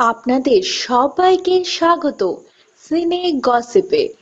আপনাদের সবাইকে স্বাগত সিনে গসিপে।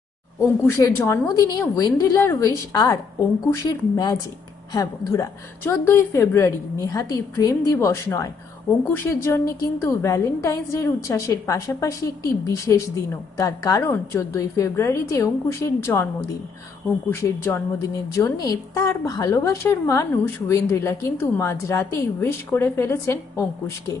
অঙ্কুশের জন্মদিনে ওয়েন্ড্রিলার উইশ আর অঙ্কুশের ম্যাজিক। হ্যাঁ বন্ধুরা, চোদ্দই ফেব্রুয়ারি, নেহাতি প্রেম দিবস নয় অঙ্কুশের জন্য কিন্তু ভ্যালেন্টাইন্স ডের উচ্ছ্বাসের পাশাপাশি একটি বিশেষ দিনও। তার কারণ, চোদ্দই ফেব্রুয়ারিতে অঙ্কুশের জন্মদিন। অঙ্কুশের জন্মদিনের জন্য তার ভালোবাসার মানুষ ওয়েন্দ্রিলা কিন্তু মাঝরাতেই উইশ করে ফেলেছেন অঙ্কুশকে।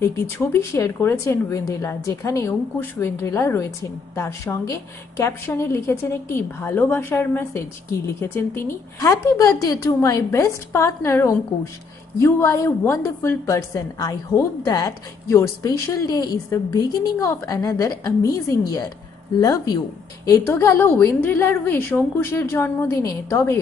একটি ছবি শেয়ার করেছেন ওয়েন্দ্রিলা যেখানে অঙ্কুশ ওয়েন্দ্রিলা রয়েছেন। তার সঙ্গে ক্যাপশনে লিখেছেন একটি ভালোবাসার মেসেজ কি লিখেছেন তিনি? Happy birthday to my best partner Ankush. You are a wonderful person. I hope that your special day is the beginning of another amazing year. Love you এ তো গেল ওয়েন্দ্রিলার উইশ অঙ্কুশের জন্মদিনে তবে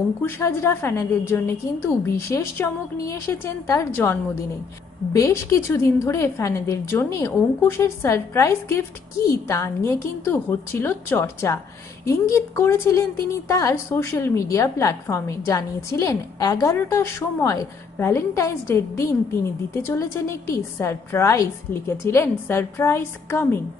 অঙ্কুশ হাজরা ফ্যানেদের জন্য কিন্তু বিশেষ চমক নিয়ে এসেছেন তার জন্মদিনে বেশ কিছুদিন ধরে ফ্যানেদের জন্য অঙ্কুশের সারপ্রাইজ গিফট কি তা নিয়ে কিন্তু হচ্ছিল চর্চা। ইঙ্গিত করেছিলেন তিনি তার সোশ্যাল মিডিয়া প্ল্যাটফর্মে জানিয়েছিলেন, এগারোটার সময় ভ্যালেন্টাইন্স ডের দিন তিনি দিতে চলেছেন একটি সারপ্রাইজ লিখেছিলেন সারপ্রাইজ কামিং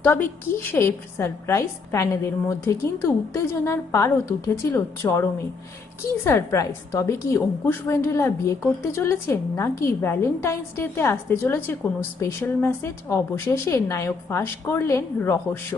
তবে কি সেই সারপ্রাইজ ফ্যানেদের মধ্যে কিন্তু উত্তেজনার পারত উঠেছিল চরমে। কি সারপ্রাইজ তবে কি অঙ্কুশ ওয়েন্ড্রিলা বিয়ে করতে চলেছেন নাকি ভ্যালেন্টাইন্স ডেতে আসতে চলেছে কোনো স্পেশাল মেসেজ অবশেষে নায়ক ফাঁস করলেন রহস্য।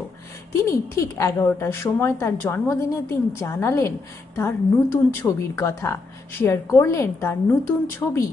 তিনি ঠিক এগারোটার সময় তার জন্মদিনের দিন জানালেন তার নতুন ছবির কথা। শেয়ার করলেন তার নতুন ছবি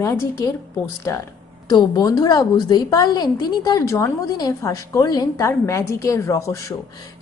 ম্যাজিকের পোস্টার। তো বন্ধুরা, বুঝতেই পারলেন তিনি তার জন্মদিনে ফাঁস করলেন তার ম্যাজিকের রহস্য।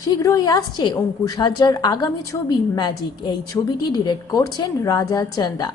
শীঘ্রই আসছে অঙ্কুশ হাজরার আগামী ছবি ম্যাজিক। এই ছবিটি ডিরেক্ট করছেন রাজা চন্দা।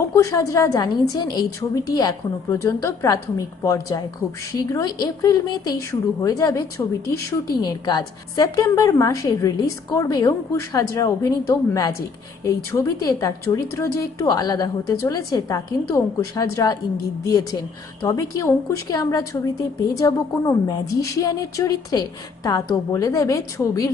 অঙ্কুশ হাজরা জানিয়েছেন, এই ছবিটি এখনও পর্যন্ত প্রাথমিক পর্যায়ে। খুব শীঘ্রই এপ্রিল মেতেই শুরু হয়ে যাবে ছবিটির শুটিং এর কাজ। সেপ্টেম্বর মাসে রিলিজ করবে অঙ্কুশ হাজরা অভিনীত ম্যাজিক। এই ছবিতে তার চরিত্র যে একটু আলাদা হতে চলেছে, তা কিন্তু অঙ্কুশ হাজরা ইঙ্গিত দিয়েছেন। তবে কি অঙ্কুশকে আমরা ছবিতে পেয়ে যাব কোনো ম্যাজিশিয়ানের চরিত্রে? তা তো বলে দেবে ছবির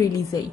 রিলিজেই।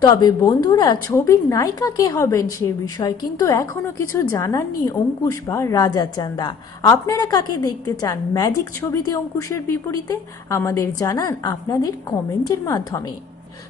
তবে বন্ধুরা, ছবির নায়িকা কে হবেন সে বিষয়ে কিন্তু এখনও কিছু জানাননি অঙ্কুশ বা রাজা চান্দা। আপনারা কাকে দেখতে চান ম্যাজিক ছবিতে অঙ্কুশের বিপরীতে? আমাদের জানান আপনাদের কমেন্টের মাধ্যমে।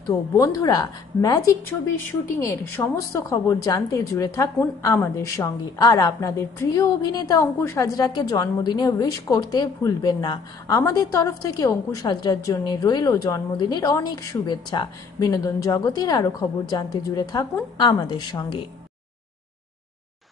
তো বন্ধুরা, ম্যাজিক ছবির শুটিংয়ের সমস্ত খবর জানতে জুড়ে থাকুন আমাদের সঙ্গে। আর আপনাদের প্রিয় অভিনেতা অঙ্কুশ হাজরাকে জন্মদিনে উইশ করতে ভুলবেন না। আমাদের তরফ থেকে অঙ্কুশ হাজরার জন্য রইল জন্মদিনের অনেক শুভেচ্ছা। বিনোদন জগতের আরও খবর জানতে জুড়ে থাকুন আমাদের সঙ্গে।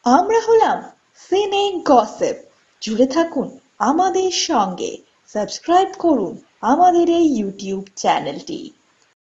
আমরা হলাম সিনে গসেপ জুড়ে থাকুন আমাদের সঙ্গে। সাবস্ক্রাইব করুন আমাদের এই ইউটিউব চ্যানেলটি